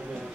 Amen.